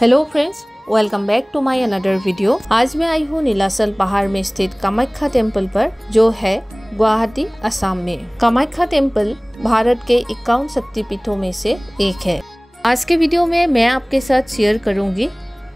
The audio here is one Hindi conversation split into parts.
Hello friends welcome back to my another video आज मैं आई हूँ नीलासल पहाड़ में स्थित कामाख्या टेंपल पर, जो है गुवाहाटी, असम में। कामाख्या टेंपल भारत के इक्यावन शक्तिपीठों में से एक है। आज के वीडियो में मैं आपके साथ शेयर करूँगी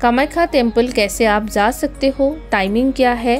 कामाख्या टेंपल कैसे आप जा सकते हो टाइमिंग क्या है,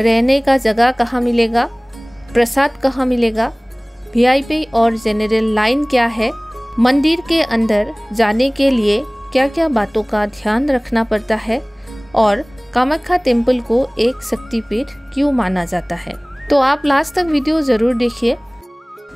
रहने का जगह कहाँ मिलेगा, प्रसाद कहाँ मिलेगा वीआईपी और जनरल लाइन क्या है, मंदिर के अंदर जाने के लिए क्या क्या बातों का ध्यान रखना पड़ता है और कामाख्या टेंपल को एक शक्तिपीठ क्यों माना जाता है? तो आप लास्ट तक वीडियो ज़रूर देखिए।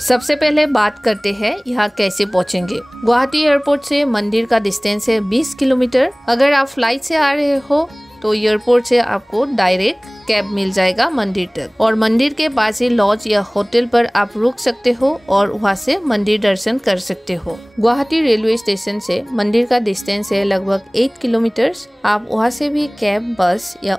सबसे पहले बात करते हैं यहाँ कैसे पहुँचेंगे। गुवाहाटी एयरपोर्ट से मंदिर का डिस्टेंस है 20 किलोमीटर। अगर आप फ़्लाइट से आ रहे हो तो एयरपोर्ट से आपको डायरेक्ट कैब मिल जाएगा मंदिर तक। और मंदिर के पास ही लॉज या होटल पर आप रुक सकते हो और वहाँ से मंदिर दर्शन कर सकते हो। गुवाहाटी रेलवे स्टेशन से मंदिर का डिस्टेंस है लगभग एट किलोमीटर आप वहाँ से भी कैब, बस या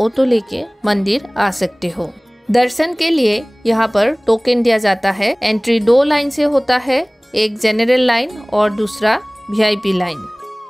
ऑटो लेके मंदिर आ सकते हो। दर्शन के लिए यहाँ पर टोकन दिया जाता है। एंट्री दो लाइन से होता है, एक जनरल लाइन और दूसरा वीआईपी लाइन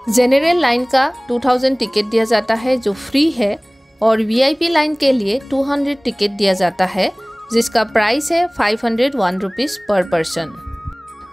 जनरल लाइन का 2000 टिकट दिया जाता है, जो फ्री है, और वीआईपी लाइन के लिए 200 टिकट दिया जाता है, जिसका प्राइस है 501 वन रुपीज़ पर पर्सन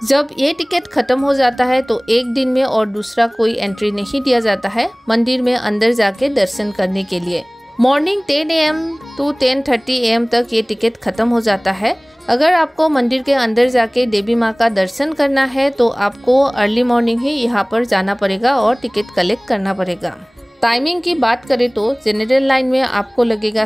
जब ये टिकट ख़त्म हो जाता है तो एक दिन में और दूसरा कोई एंट्री नहीं दिया जाता है, मंदिर में अंदर जाके दर्शन करने के लिए. मॉर्निंग 10 एम टू 10:30 एम तक ये टिकट ख़त्म हो जाता है अगर आपको मंदिर के अंदर जाके देवी माँ का दर्शन करना है तो आपको अर्ली मॉर्निंग ही यहाँ पर जाना पड़ेगा और टिकट कलेक्ट करना पड़ेगा। टाइमिंग की बात करें तो जनरल लाइन में आपको लगेगा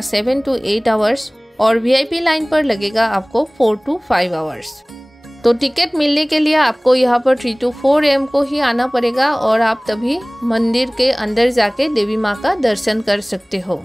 सेवन टू एट आवर्स और वीआईपी लाइन पर लगेगा आपको फोर टू फाइव आवर्स तो टिकट मिलने के लिए आपको यहाँ पर थ्री टू फोर एम को ही आना पड़ेगा और आप तभी मंदिर के अंदर जाके देवी माँ का दर्शन कर सकते हो।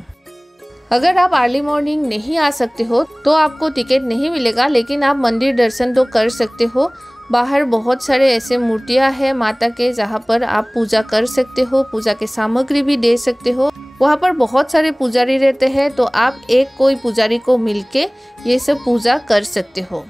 अगर आप अर्ली मॉर्निंग नहीं आ सकते हो तो आपको टिकट नहीं मिलेगा, लेकिन आप मंदिर दर्शन तो कर सकते हो। बाहर बहुत सारे ऐसे मूर्तियाँ हैं माता के, जहाँ पर आप पूजा कर सकते हो, पूजा के सामग्री भी दे सकते हो। वहाँ पर बहुत सारे पुजारी रहते हैं तो आप एक कोई पुजारी को मिलके ये सब पूजा कर सकते हो।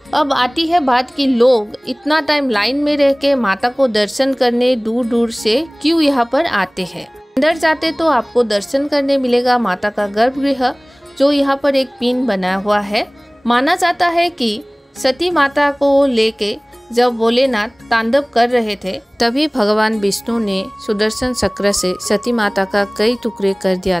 अब आती है बात कि लोग इतना टाइम लाइन में रह के माता को दर्शन करने दूर दूर से क्यों यहाँ पर आते हैं। अंदर जाते तो आपको दर्शन करने मिलेगा माता का गर्भगृह, जो यहाँ पर एक पिन बना हुआ है। माना जाता है कि सती माता को लेके जब भोलेनाथ तांडव कर रहे थे, तभी भगवान विष्णु ने सुदर्शन चक्र से सती माता का कई टुकड़े कर दिया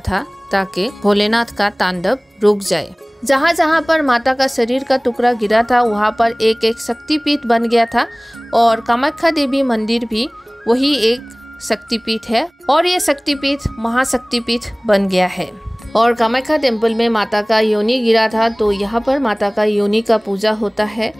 था, ताकि भोलेनाथ का तांडव रुक जाए। जहाँ जहाँ पर माता का शरीर का टुकड़ा गिरा था, वहाँ पर एक एक शक्तिपीठ बन गया था, और कामाख्या देवी मंदिर भी वही एक शक्तिपीठ है और ये शक्तिपीठ महाशक्तिपीठ बन गया है। और कामाख्या टेंपल में माता का योनि गिरा था तो यहाँ पर माता का योनि का पूजा होता है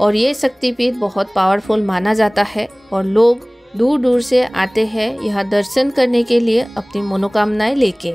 और ये शक्तिपीठ बहुत पावरफुल माना जाता है और लोग दूर दूर से आते हैं यहाँ दर्शन करने के लिए अपनी मनोकामनाएँ लेके।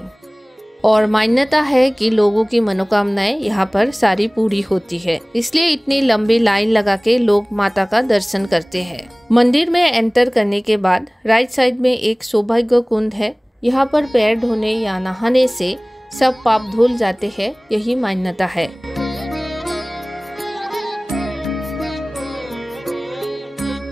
और मान्यता है कि लोगों की मनोकामनाएँ यहाँ पर सारी पूरी होती है। इसलिए इतनी लंबी लाइन लगा के लोग माता का दर्शन करते हैं। मंदिर में एंटर करने के बाद राइट साइड में एक सौभाग्य कुंड है। यहाँ पर पैर धोने या नहाने से सब पाप धुल जाते हैं, यही मान्यता है।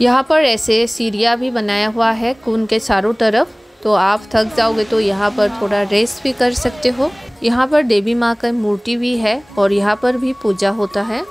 यहाँ पर ऐसे सीरिया भी बनाया हुआ है कुन के चारों तरफ़। तो आप थक जाओगे तो यहाँ पर थोड़ा रेस्ट भी कर सकते हो। यहाँ पर देवी माँ का मूर्ति भी है और यहाँ पर भी पूजा होता है।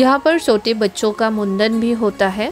यहाँ पर छोटे बच्चों का मुंडन भी होता है।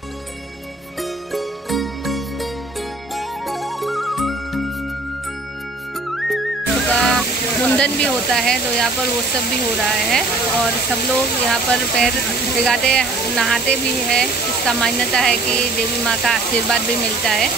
मुंडन भी होता है तो यहाँ पर वो सब भी हो रहा है और सब लोग यहाँ पर पैर भिगाते नहाते भी है। इसका मान्यता है कि देवी माँ का आशीर्वाद भी मिलता है।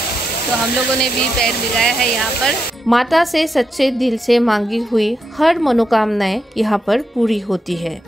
तो हम लोगों ने भी पैर भिगाया है यहाँ पर। माता से सच्चे दिल से मांगी हुई हर मनोकामनाएँ यहाँ पर पूरी होती है।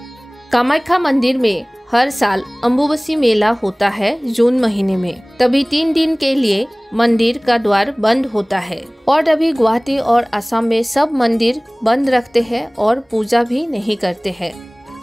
कामाख्या मंदिर में हर साल अम्बुबसी मेला होता है जून महीने में। तभी तीन दिन के लिए मंदिर का द्वार बंद होता है। और अभी गुवाहाटी और असम में सब मंदिर बंद रखते हैं और पूजा भी नहीं करते हैं।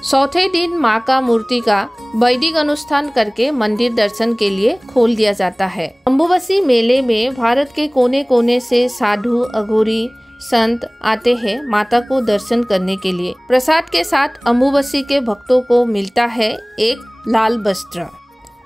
चौथे दिन माँ का मूर्ति का वैदिक अनुष्ठान करके मंदिर दर्शन के लिए खोल दिया जाता है। अम्बुबसी मेले में भारत के कोने कोने से साधु, अघोरी, संत आते हैं माता को दर्शन करने के लिए। प्रसाद के साथ अम्बुबसी के भक्तों को मिलता है एक लाल वस्त्र।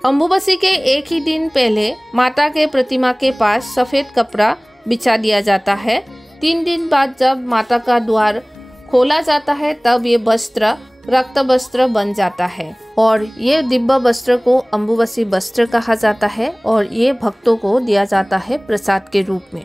अम्बुबसी के एक ही दिन पहले माता के प्रतिमा के पास सफ़ेद कपड़ा बिछा दिया जाता है। तीन दिन बाद जब माता का द्वार खोला जाता है, तब ये वस्त्र, रक्त वस्त्र बन जाता है। और ये दिव्य वस्त्र को अम्बुवसी वस्त्र कहा जाता है और ये भक्तों को दिया जाता है प्रसाद के रूप में।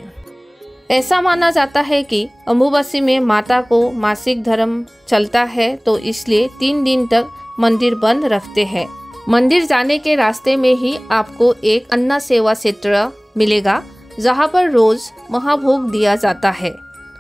ऐसा माना जाता है कि अम्बुबसी में माता को मासिक धर्म चलता है तो इसलिए तीन दिन तक मंदिर बंद रखते हैं। मंदिर जाने के रास्ते में ही आपको एक अन्ना सेवा क्षेत्र मिलेगा। जहाँ पर रोज महाभोग दिया जाता है।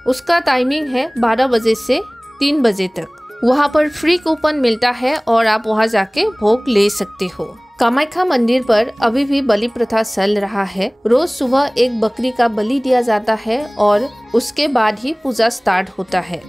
उसका टाइमिंग है 12 बजे से 3 बजे तक। वहाँ पर फ्री कूपन मिलता है और आप वहाँ जाके भोग ले सकते हो। कामाख्या मंदिर पर अभी भी बलि प्रथा चल रहा है। रोज सुबह एक बकरी का बलि दिया जाता है और उसके बाद ही पूजा स्टार्ट होता है।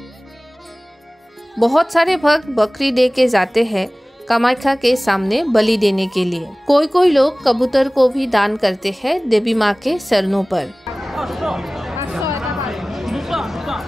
बहुत सारे भक्त बकरी दे के जाते हैं कामाख्या के सामने बलि देने के लिए। कोई कोई लोग कबूतर को भी दान करते हैं देवी माँ के चरणों पर।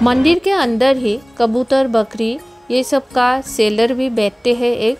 मंदिर के अंदर ही कबूतर, बकरी, ये सब का सेलर भी बैठते हैं एक।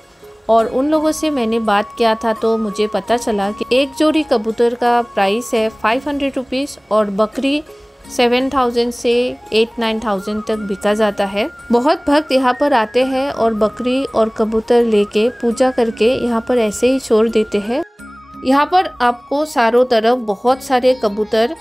और उन लोगों से मैंने बात किया था तो मुझे पता चला कि एक जोड़ी कबूतर का प्राइस है फाइव हंड्रेड रुपीज़ और बकरी सेवन थाउज़ेंड से एट नाइन थाउज़ेंड तक बिका जाता है। बहुत भक्त यहाँ पर आते हैं और बकरी और कबूतर लेके पूजा करके यहाँ पर ऐसे ही छोड़ देते हैं। यहाँ पर आपको चारों तरफ़ बहुत सारे कबूतर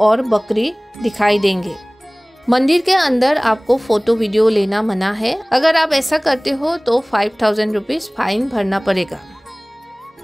और बकरी दिखाई देंगे। मंदिर के अंदर आपको फ़ोटो वीडियो लेना मना है। अगर आप ऐसा करते हो तो फाइव थाउज़ेंड रुपीज़ फाइन भरना पड़ेगा।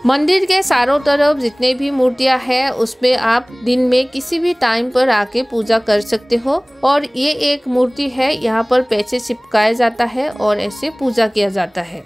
मंदिर के चारों तरफ़ जितने भी मूर्तियाँ हैं, उसमें आप दिन में किसी भी टाइम पर आके पूजा कर सकते हो। और ये एक मूर्ति है, यहाँ पर पैसे चिपकाया जाता है और ऐसे पूजा किया जाता है।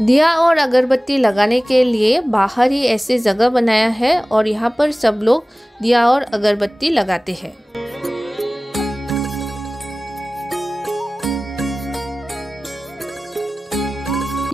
दिया और अगरबत्ती लगाने के लिए बाहर ही ऐसे जगह बनाया है और यहाँ पर सब लोग दिया और अगरबत्ती लगाते हैं।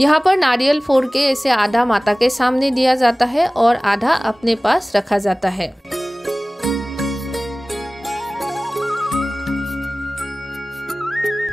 यहाँ पर नारियल फोड़ के ऐसे आधा माता के सामने दिया जाता है और आधा अपने पास रखा जाता है।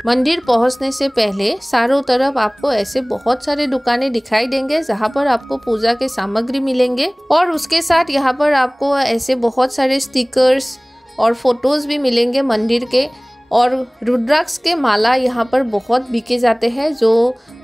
मंदिर पहुँचने से पहले चारों तरफ़ आपको ऐसे बहुत सारे दुकानें दिखाई देंगे, जहाँ पर आपको पूजा के सामग्री मिलेंगे और उसके साथ यहाँ पर आपको ऐसे बहुत सारे स्टिकर्स और फ़ोटोज़ भी मिलेंगे मंदिर के। और रुद्राक्ष के माला यहाँ पर बहुत बिके जाते हैं जो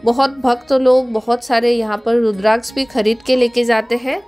बहुत भक्त लोग बहुत सारे यहाँ पर रुद्राक्ष भी खरीद के लेके जाते हैं।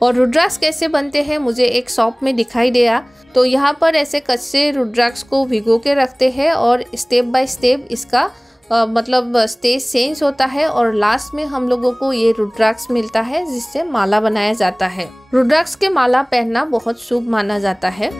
और रुद्राक्ष कैसे बनते हैं मुझे एक शॉप में दिखाई दिया। तो यहाँ पर ऐसे कच्चे रुद्राक्ष को भिगो के रखते हैं और स्टेप बाय स्टेप इसका आ, मतलब स्टेज चेंज होता है और लास्ट में हम लोगों को ये रुद्राक्ष मिलता है जिससे माला बनाया जाता है। रुद्राक्ष के माला पहनना बहुत शुभ माना जाता है।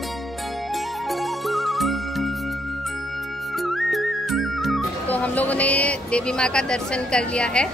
देवी माँ का दर्शन कर लिया है।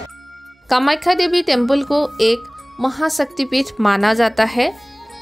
कामाख्या देवी टेंपल को एक महाशक्तिपीठ माना जाता है।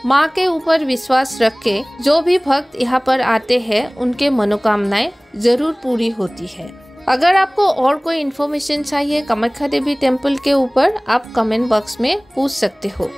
माँ के ऊपर विश्वास रख के जो भी भक्त यहाँ पर आते हैं, उनके मनोकामनाएँ ज़रूर पूरी होती है। अगर आपको और कोई इन्फॉर्मेशन चाहिए कामाख्या देवी टेंपल के ऊपर, आप कमेंट बॉक्स में पूछ सकते हो।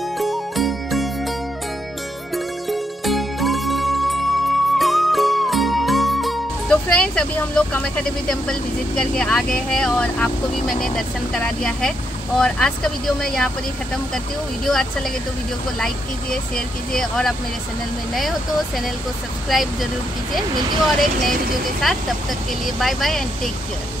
अभी हम लोग कामाख्या देवी टेंपल विज़िट करके आ गए हैं और आपको भी मैंने दर्शन करा दिया है। और आज का वीडियो मैं यहाँ पर ही ख़त्म करती हूँ। वीडियो अच्छा लगे तो वीडियो को लाइक कीजिए शेयर कीजिए और आप मेरे चैनल में नए हो तो चैनल को सब्सक्राइब ज़रूर कीजिए। मिलती हूँ और एक नए वीडियो के साथ। तब तक के लिए bye bye and take care